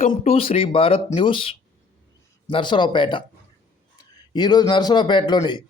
To Shri Bharat news Narasaraopet. ఈరోజు నరసరావుపేటలోని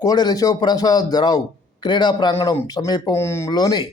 కోడెల శివప్రసాద్ రావు క్రీడా ప్రాంగణం సమీపంలోని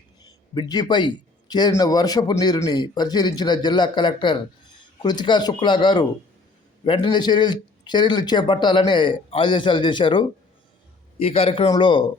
బ్రిడ్జిపై చేరిన వర్షపు నీరుని పరిశీలించిన జిల్లా కలెక్టర్ కృతికా శుక్లా గారు వెంటనే చర్యలు చర్యలు చేపట్టాలని ఆదేశాలు చేశారు. ఈ కార్యక్రమంలో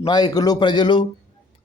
నాయకులు ప్రజలు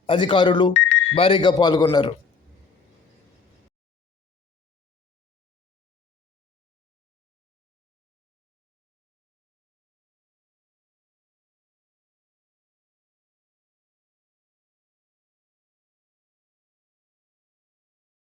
అధికారులు భారీగా పాల్గొన్నారు.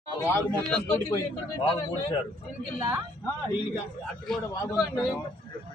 వాగు మొత్తం కూడిపోయింది వాగు పూడ్చారు ఇంకిల్లా దీనికి అటు కూడా వాగు ఉంది.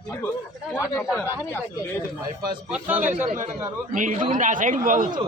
ఇదిగో, వాటర్ పడడానికి అసలు లేదు. బైపాస్ మీరు ఇటుకుంటే ఆ సైడ్ పోవచ్చు.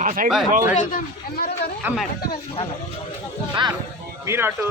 ఆ సైడ్ మీరు అటు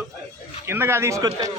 కిందగా తీసుకొచ్చారు.